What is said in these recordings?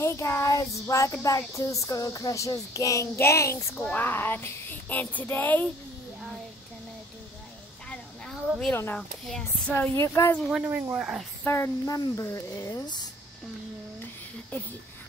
Hey guys, welcome back to Skull Crushers Gang Gang Squad. And today, We are gonna do like I don't know. we don't know. Yeah. So you guys are wondering where our third member is. Mm-hmm. If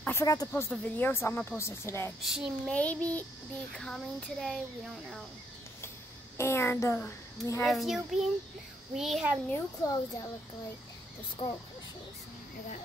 I forgot to post the video, so I'm gonna post it today. She may be, be coming today. We don't know. And uh, we have if you be, we have new clothes that look like the skull crushers. I got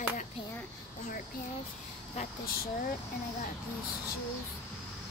I got pants, the heart pants. Got this shirt and I got these shoes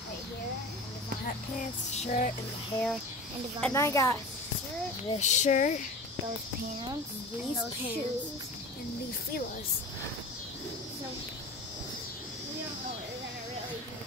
right here. And the hot pants, shirt, and the hair. and, the And I got shirt, this shirt, those pants, and these those pants, shoes. and these feelers. So we don't know what we're gonna really do.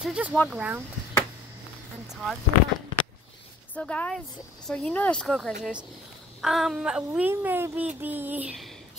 So just walk around and talk to them. So guys, so you know the Skull Crushers. Um, we maybe be,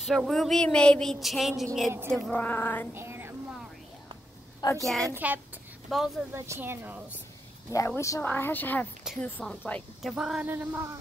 so we'll be maybe changing it, to Devon, and Mario. again. We kept both of the channels. Yeah, we should. I should have two phones, like Devon and Amar.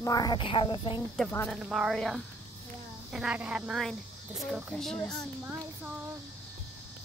Amar could have a thing, Devon and Amaria, Yeah. and I could have mine, the So Skull we can do it Crushers. on my phone.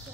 So,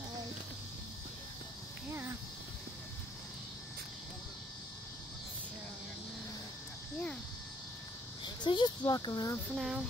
yeah. So, uh, yeah. So just walk around for now.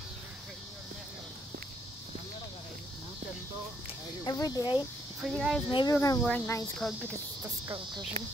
Every day for you guys, maybe we're gonna wear a nice coat because it's the Skull last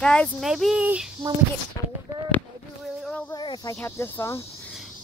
Guys, maybe when we get older, maybe really older, if I kept this phone,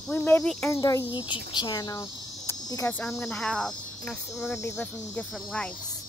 we maybe end our YouTube channel because I'm gonna have, we're gonna be living different lives.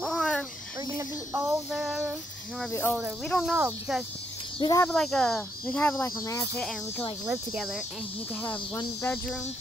Or We're gonna be older. we're gonna be older. We don't know because we could have like a, we could have like a mansion and we could like live together and you could have one bedroom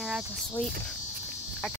and I could sleep